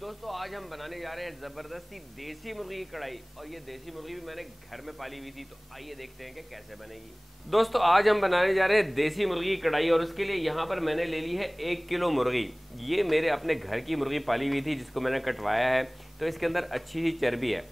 दोस्तों, आज हम बनाने जा रहे हैं ज़बरदस्ती देसी मुर्गी की कढ़ाई। और ये देसी मुर्गी भी मैंने घर में पाली हुई थी तो आइए देखते हैं कि कैसे बनेगी। दोस्तों, आज हम बनाने जा रहे हैं देसी मुर्गी की कढ़ाई, और उसके लिए यहाँ पर मैंने ले ली है एक किलो मुर्गी। ये मेरे अपने घर की मुर्गी पाली हुई थी, जिसको मैंने कटवाया है। तो इसके अंदर अच्छी ही चर्बी है।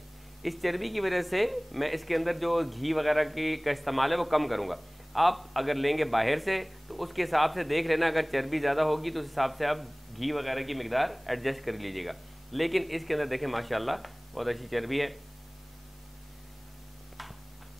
इस चर्बी की वजह से मैं इसके अंदर जो घी वगैरह की का इस्तेमाल है, वो कम करूँगा। आप अगर लेंगे बाहर से तो उसके हिसाब से देख लेना, अगर चर्बी ज़्यादा होगी तो उस हिसाब से आप घी वगैरह की मकदार एडजस्ट कर लीजिएगा। लेकिन इसके अंदर देखें, माशाल्लाह, बहुत अच्छी चर्बी है।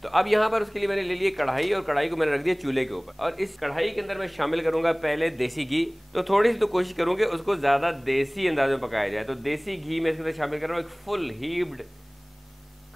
तो अब यहाँ पर उसके लिए मैंने ले लिए कढ़ाई, और कढ़ाई को मैंने रख दिया चूल्हे के ऊपर। और इस कढ़ाई के अंदर मैं शामिल करूँगा पहले देसी घी। तो थोड़ी सी तो कोशिश करूँगी उसको ज़्यादा देसी अंदाज में पकाया जाए। तो देसी घी मैं इसके अंदर शामिल कर रहा हूँ एक फुल हीब्ड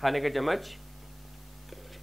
खाने का चम्मच,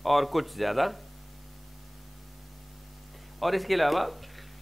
और कुछ ज़्यादा। और इसके अलावा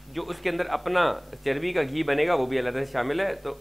जो उसके अंदर अपना चर्बी का घी बनेगा, वो भी अलग से शामिल है। तो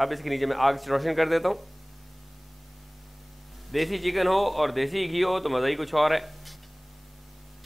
अब इसके नीचे मैं आग रोशन कर देता हूँ। देसी चिकन हो और देसी घी हो तो मज़ा ही कुछ और है।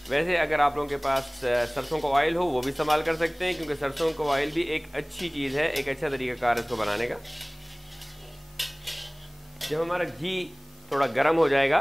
वैसे अगर आप लोगों के पास सरसों का ऑयल हो, वो भी इस्तेमाल कर सकते हैं, क्योंकि सरसों का ऑयल भी एक अच्छी चीज़ है, एक अच्छा तरीका कार इसको बनाने का। जब हमारा घी थोड़ा गर्म हो जाएगा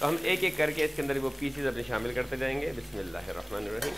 तो हम एक एक करके इसके अंदर वो पीसेज अपने शामिल करते जाएँगे। बिस्मिल्लाहिर्रहमानिर्रहीम।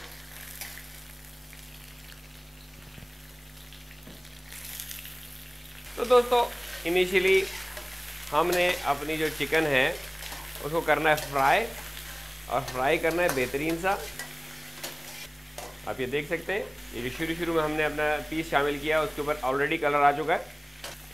तो दोस्तों इनिशियली हमने अपनी जो चिकन है, उसको करना है फ्राई और फ्राई करना है बेहतरीन सा। आप ये देख सकते हैं, ये जो शुरू शुरू में हमने अपना पीस शामिल किया, उसके ऊपर ऑलरेडी कलर आ चुका है।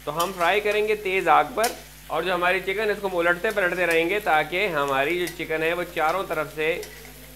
तो हम फ्राई करेंगे तेज़ आग पर। और जो हमारी चिकन इसको हम उलटते पलटते रहेंगे ताकि हमारी जो चिकन है वो चारों तरफ़ से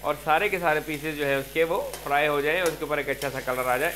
और सारे के सारे पीसेज जो है उसके वो फ्राई हो जाएँ उसके ऊपर एक अच्छा सा कलर आ जाए।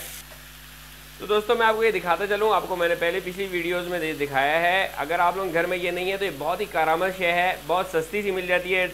तो दोस्तों, मैं आपको ये दिखाता चलूँ। आपको मैंने पहले पिछली वीडियोस में दिखाया है। अगर आप लोग घर में ये नहीं है तो ये बहुत ही कारामद शे है, बहुत सस्ती सी मिल जाती है,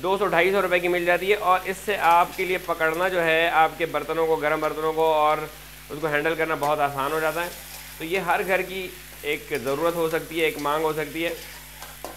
दो सौ, ढाई सौ रुपये की मिल जाती है और इससे आपके लिए पकड़ना जो है, आपके बर्तनों को, गर्म बर्तनों को और उसको हैंडल करना बहुत आसान हो जाता है। तो ये हर घर की एक ज़रूरत हो सकती है, एक मांग हो सकती है।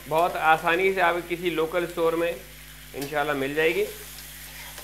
बहुत आसानी से आप किसी लोकल स्टोर में इन मिल जाएगी।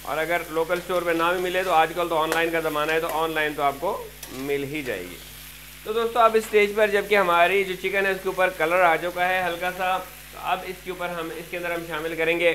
और अगर लोकल स्टोर में ना भी मिले तो आजकल तो ऑनलाइन का ज़माना है तो ऑनलाइन तो आपको मिल ही जाएगी। तो दोस्तों, अब स्टेज पर जबकि हमारी जो चिकन है, उसके ऊपर कलर आ चुका है हल्का सा। तो अब इसके ऊपर हम, इसके अंदर हम शामिल करेंगे।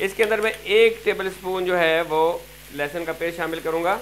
इसके अंदर मैं एक टेबल स्पून जो है, वो लहसुन का पेस्ट शामिल करूँगा।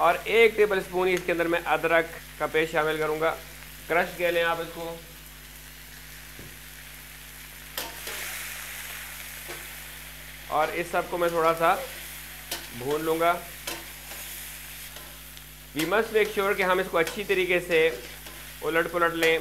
और एक टेबल स्पून इसके अंदर मैं अदरक का पेस्ट शामिल करूँगा। क्रश कह लें आप इसको। और इस सबको मैं थोड़ा सा भून लूँगा। वी मस्ट मेक श्योर कि हम इसको अच्छी तरीके से उलट पुलट लें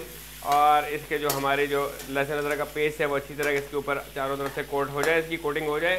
और इसके जो हमारे जो लहसुन अदरक का पेस्ट है, वो अच्छी तरह इसके ऊपर चारों तरफ़ से कोट हो जाए, इसकी कोटिंग हो जाए।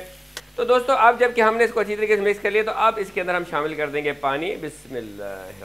तो दोस्तों अब जबकि हमने इसको अच्छी तरीके से मिक्स कर लिया तो अब इसके अंदर हम शामिल कर देंगे पानी। बिस्मिल्लाह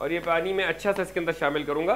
और ये पानी मैं अच्छा सा इसके अंदर शामिल करूँगा।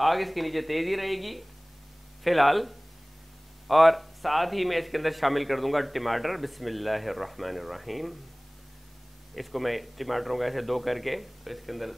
आग इसके नीचे तेज़ी रहेगी, फ़िलहाल। और साथ ही मैं इसके अंदर शामिल कर दूँगा टमाटर। बिस्मिल्लाहिर्रहमानिर्रहीम। इसको मैं टमाटरों का ऐसे दो करके तो इसके अंदर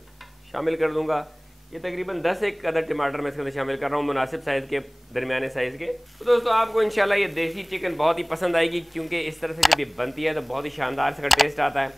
शामिल कर दूँगा। ये तकरीबन 10 एक अदर टमाटर मैं इसके अंदर शामिल कर रहा हूँ, मुनासिब साइज़ के, दरमियाने साइज़ के। तो दोस्तों, आपको इंशाल्लाह ये देसी चिकन बहुत ही पसंद आएगी, क्योंकि इस तरह से जब ये बनती है तो बहुत ही शानदार से टेस्ट आता है।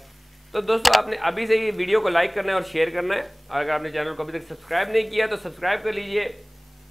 तो दोस्तों, आपने अभी से ही वीडियो को लाइक करना है और शेयर करना है। और अगर आपने चैनल को अभी तक सब्सक्राइब नहीं किया तो सब्सक्राइब कर लीजिए।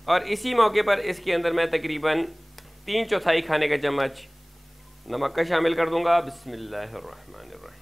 और इसी मौके पर इसके अंदर मैं तकरीबन तीन चौथाई खाने का चम्मच नमक का शामिल कर दूँगा। बिस्मिल्लाहिर्रहमानिर्रहीम।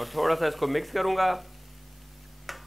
और थोड़ा सा इसको मिक्स करूँगा।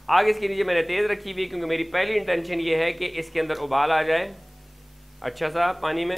आग इसके नीचे मैंने तेज़ रखी हुई क्योंकि मेरी पहली इंटेंशन ये है कि इसके अंदर उबाल आ जाए। अच्छा सा पानी में।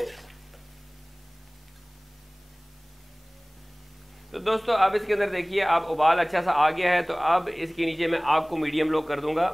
तो दोस्तों, अब इसके अंदर देखिए, अब उबाल अच्छा सा आ गया है तो अब इसके नीचे मैं आग को मीडियम लो कर दूँगा।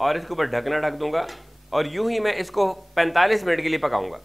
और इसके ऊपर ढकना ढक दूँगा। और यूँ ही मैं इसको 45 मिनट के लिए पकाऊँगा।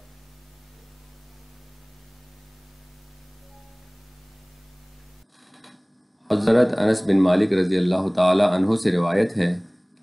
हज़रत अनस बिन मालिक रज़ी अल्लाह तहों से रिवायत है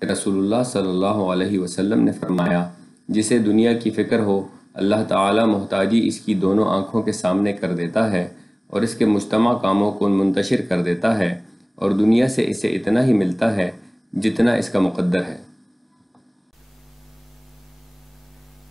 कि रसूलुल्लाह सल्लल्लाहु अलैहि वसल्लम ने फरमाया, जिसे दुनिया की फ़िक्र हो, अल्लाह ताला मोहताजी इसकी दोनों आँखों के सामने कर देता है और इसके मुश्तमा कामों को मुंतशिर कर देता है और दुनिया से इसे इतना ही मिलता है जितना इसका मुकद्दर है।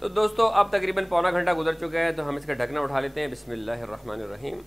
तो दोस्तों, अब तकरीबन पौना घंटा गुजर चुका है तो हम इसका ढकना उठा लेते हैं। बिस्मिल्लाहिर्रहमानिर्रहीम।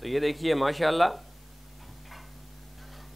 तो ये देखिए, माशाल्लाह।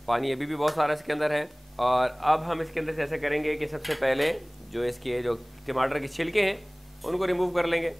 पानी अभी भी बहुत सारा इसके अंदर है। और अब हम इसके अंदर से ऐसे करेंगे कि सबसे पहले जो इसके जो टमाटर के छिलके हैं, उनको रिमूव कर लेंगे।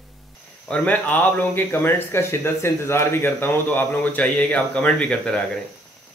और मैं आप लोगों के कमेंट्स का शिद्दत से इंतज़ार भी करता हूँ तो आप लोगों को चाहिए कि आप कमेंट भी करते रहा करें।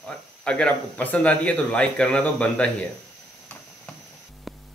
और अगर आपको पसंद आती है तो लाइक करना तो बनता ही है।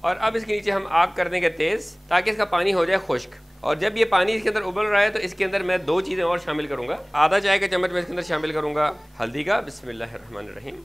और अब इसके नीचे हम आग कर देंगे तेज़, ताकि इसका पानी हो जाए खुश्क। और जब ये पानी इसके अंदर उबल रहा है तो इसके अंदर मैं दो चीज़ें और शामिल करूँगा। आधा चाय का चम्मच मैं इसके अंदर शामिल करूँगा। हल्दी का, बिस्मिल्लाहिर्रहमानिर्रहीम।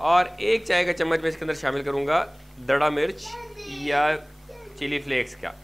और एक चाय का चम्मच मैं इसके अंदर शामिल करूँगा। दड़ा मिर्च या चिली फ्लेक्स का।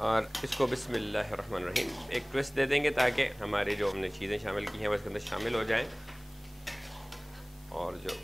और इसको बिस्मिल्लाहिर्रहमानिर्रहीम एक ट्विस्ट दे देंगे ताकि हमारे जो हमने चीज़ें शामिल की हैं, वो इसके अंदर शामिल हो जाएँ। और जो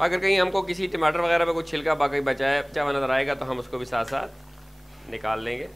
अगर कहीं हमको किसी टमाटर वगैरह में कुछ छिलका बाकी बचाया बचा हुआ नज़र आएगा तो हम उसको भी साथ साथ निकाल लेंगे।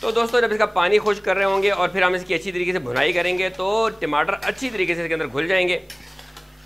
तो दोस्तों, जब इसका पानी खुश कर रहे होंगे और फिर हम इसकी अच्छी तरीके से भुनाई करेंगे तो टमाटर अच्छी तरीके से इसके अंदर घुल जाएँगे।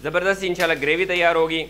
ज़बरदस्त, इंशाल्लाह, ग्रेवी तैयार होगी।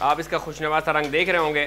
आप इसका खुशनवा सा रंग देख रहे होंगे।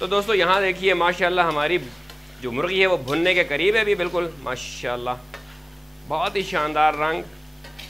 तो दोस्तों, यहाँ देखिए, माशाल्लाह हमारी जो मुर्गी है, वो भुनने के करीब है अभी बिल्कुल, माशाल्लाह। बहुत ही शानदार रंग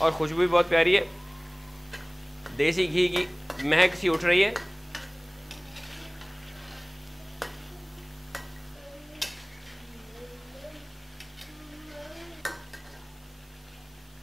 और खुशबू भी बहुत प्यारी है। देसी घी की महक सी उठ रही है।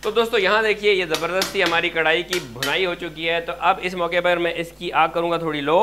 तो दोस्तों, यहाँ देखिए, ये ज़बरदस्ती हमारी कढ़ाई की भुनाई हो चुकी है। तो अब इस मौके पर मैं इसकी आग करूँगा थोड़ी लो।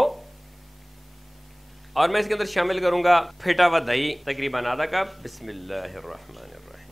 और मैं इसके अंदर शामिल करूँगा फिटा हुआ दही, तकरीबन आधा कप। बिस्मिल्लाहिर्रहमानिर्रहीम।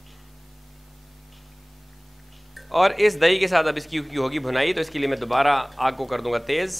और इस दही के साथ अब इसकी होगी भुनाई तो इसके लिए मैं दोबारा आग को कर दूँगा तेज़।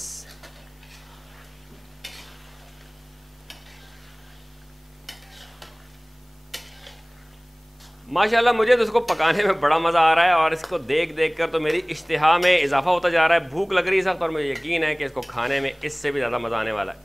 माशाल्लाह, मुझे तो इसको पकाने में बड़ा मज़ा आ रहा है और इसको देख देख कर तो मेरी इश्तहा में इजाफा होता जा रहा है। भूख लग रही है सख्त और मुझे यकीन है कि इसको खाने में इससे भी ज़्यादा मज़ा आने वाला है।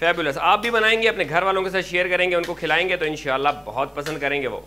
फेबुलस आप भी बनाएँगे, अपने घर वालों के साथ शेयर करेंगे, उनको खिलाएँगे तो इन बहुत पसंद करेंगे वो।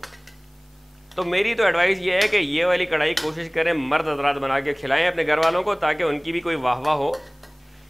तो मेरी तो एडवाइस ये है कि ये वाली कढ़ाई कोशिश करें, मर्द हजरात बना के खिलाएँ अपने घर वालों को, ताकि उनकी भी कोई वाह वाह हो।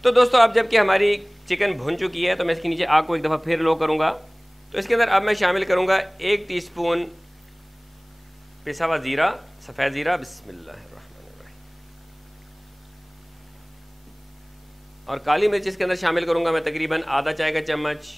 तो दोस्तों, अब जबकि हमारी चिकन भुन चुकी है तो मैं इसके नीचे आग को एक दफ़ा फिर लो करूँगा। तो इसके अंदर अब मैं शामिल करूँगा एक टीस्पून पिसा हुआ ज़ीरा, सफ़ेद ज़ीरा। बिस्मिल्लाह और काली मिर्च इसके अंदर शामिल करूँगा मैं तकरीबन आधा चाय का चम्मच।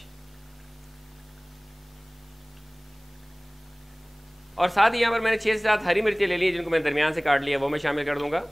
और साथ ही यहाँ पर मैंने छः से सात हरी मिर्चें ले ली, जिनको मैंने दरमियान से काट लिया, वो मैं शामिल कर दूँगा।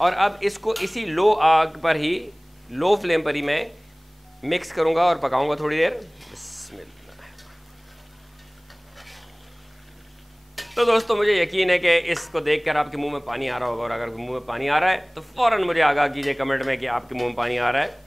और अब इसको इसी लो आग पर ही, लो फ्लेम पर ही मैं मिक्स करूँगा और पकाऊँगा थोड़ी देर। तो दोस्तों, मुझे यकीन है कि इसको देखकर आपके मुँह में पानी आ रहा होगा और अगर मुँह में पानी आ रहा है तो फ़ौरन मुझे आगाह कीजिए कमेंट में कि आपके मुँह में पानी आ रहा है।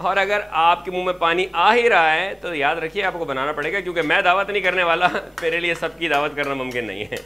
और अगर आपके मुँह में पानी आ ही रहा है तो याद रखिए, आपको बनाना पड़ेगा, क्योंकि मैं दावत नहीं करने वाला। मेरे लिए सबकी दावत करना मुमकिन नहीं है।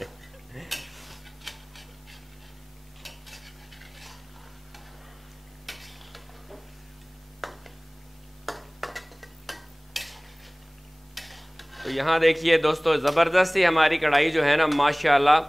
यहाँ देखिए दोस्तों, ज़बरदस्ती हमारी कढ़ाई जो है ना, माशाल्लाह,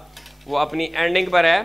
वो अपनी एंडिंग पर है।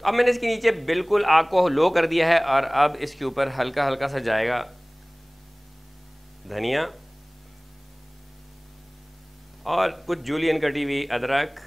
तो अब मैंने इसके नीचे बिल्कुल आग को लो कर दिया है और अब इसके ऊपर हल्का हल्का सा जाएगा धनिया और कुछ जूलियन कटी हुई अदरक।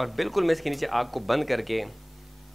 और बिल्कुल मैं इसके नीचे आग को बंद करके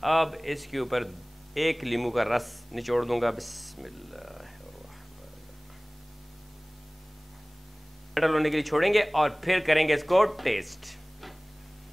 अब इसके ऊपर एक लींबू का रस निचोड़ दूँगा। बिस्मिल्लाह। होने के लिए छोड़ेंगे और फिर करेंगे इसको टेस्ट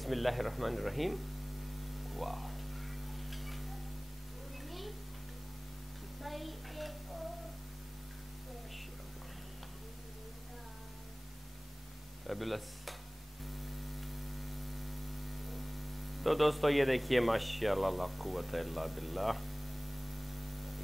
बसमीम वाह। फेबुलस तो दोस्तों, ये देखिए, माशाल्लाह बिल्ला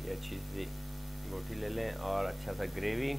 ये अच्छी सी रोटी ले लें और अच्छा सा ग्रेवी,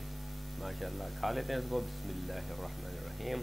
माशाल्लाह, खा लेते हैं इसको। बिस्मिल्लाहिर्रहमानिर्रहीम।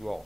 वाह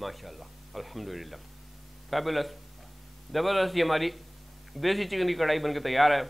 माशाल्लाह, अल्हम्दुलिल्लाह। फैबुलस। ज़बरदस्त, ये हमारी देसी चिकन की कढ़ाई बनकर तैयार है।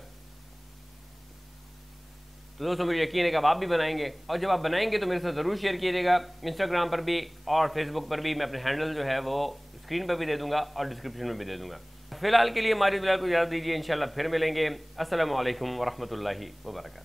तो दोस्तों, मुझे यकीन है कि आप भी बनाएँगे। और जब आप बनाएँगे तो मेरे साथ ज़रूर शेयर कीजिएगा। इंस्टाग्राम पर भी और फेसबुक पर भी मैं अपने हैंडल जो है वो स्क्रीन पर भी दे दूँगा और डिस्क्रिप्शन में भी दे दूँगा। फ़िलहाल के लिए हमारी बिलाल को इजाज़त दीजिए। इंशाल्लाह फिर मिलेंगे। असल वरहमल वर्का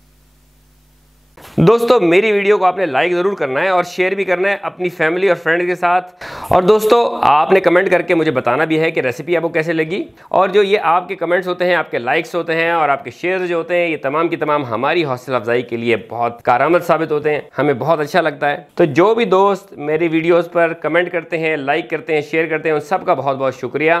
दोस्तों, मेरी वीडियो को आपने लाइक ज़रूर करना है और शेयर भी करना है अपनी फैमिली और फ्रेंड के साथ। और दोस्तों, आपने कमेंट करके मुझे बताना भी है कि रेसिपी आपको कैसे लगी। और जो ये आपके कमेंट्स होते हैं, आपके लाइक्स होते हैं और आपके शेयर जो होते हैं, ये तमाम की तमाम हमारी हौसला अफजाई के लिए बहुत कारामद साबित होते हैं। हमें बहुत अच्छा लगता है। तो जो भी दोस्त मेरी वीडियोज़ पर कमेंट करते हैं लाइक करते हैं शेयर करते हैं, उन सबका बहुत बहुत शुक्रिया।